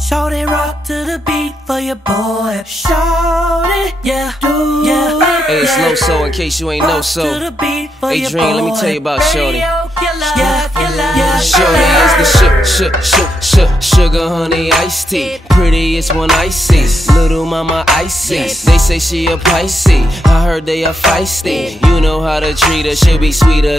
Shorty rock to the beat for your boy. Shorty, yeah, do yeah. it. Hey, it's yeah. Loso in case you ain't know so. to the beat for Hey, your Dream, let me tell you about Shorty. Killer, yeah, yeah. Shorty is the sugar, sugar, sugar, sugar, sugar honey iced tea. Prettiest one I see. Little mama icy. They say she a Pisces. I heard they are feisty. You know how to treat her. She'll be sweeter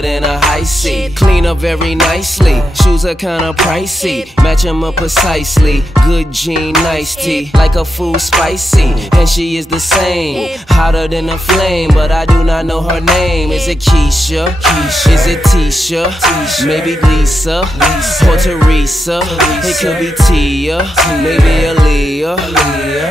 than a high C. Clean up very nicely. Shoes are kinda pricey. Match 'em up precisely. Good jean, nice tea. Like a food spicy. And she is the same. Hotter than a flame. But I do not know her name. Is it Keisha? Keisha. Is it Tisha? Tisha. Maybe Lisa. Lisa. Or Teresa. It could be Tia. Maybe Aaliyah.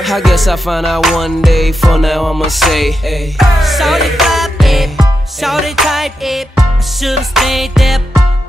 I guess I'll find out one day. For now, I'ma say, hey. Clap it, shorty type it. I should've stayed there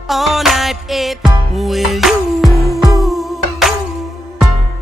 all night it with you,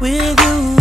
with you.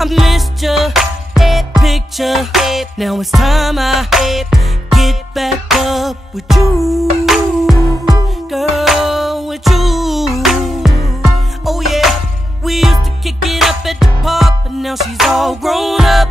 I missed your picture. Now it's time I get back up with you, now she's all grown up,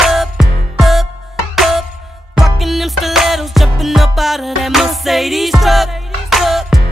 up, up, up. Rocking them stilettos, jumping up out of that Mercedes truck.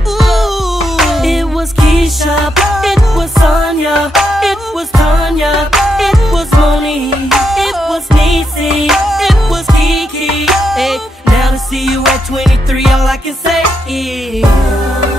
Ooh, it was Keisha, it was Sonya, it was Tanya, it was Moni, it was Niecy, it was Kiki. Hey, now to see you at 23, all I can say is.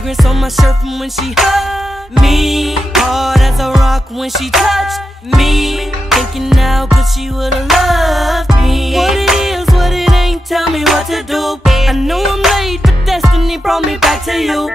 Fragrance on my shirt from when she hugged me. Hard as a rock when she touched me. Thinking now, cause she would've loved me. What it is, what it ain't, tell me what to do. I know I'm late, but destiny brought me back to you.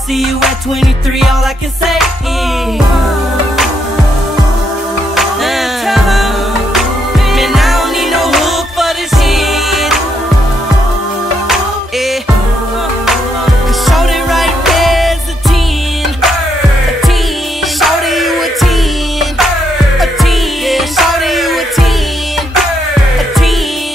See you at 23, all I can say is.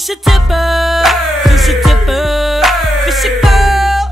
You should tip her. You should tip her. If she girl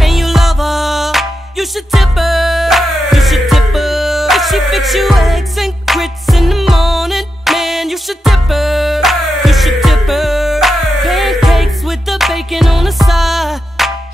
and you love her, you should tip her. You should tip her. If she fix you eggs and grits in the morning, man, you should tip her. You should tip her. Pancakes with the bacon on the side.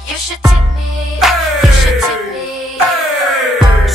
You should tip me. You should tip me.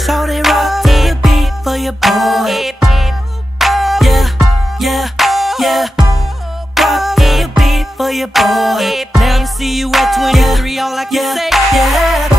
Shorty rock to the beat for your boy. For your boy. Now I see you at 23, all I can say, yeah.